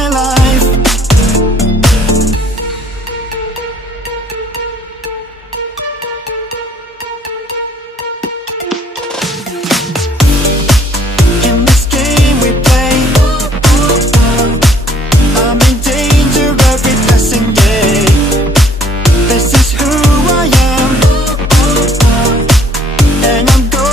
my life.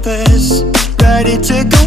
purpose Ready to go.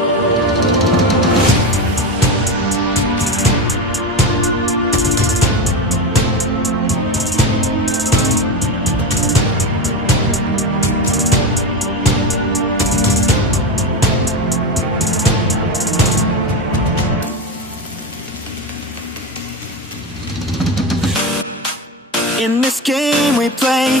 game we play.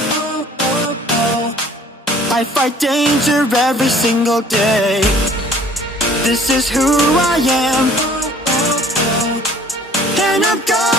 I fight danger every single day. This is who I am. And I'm gone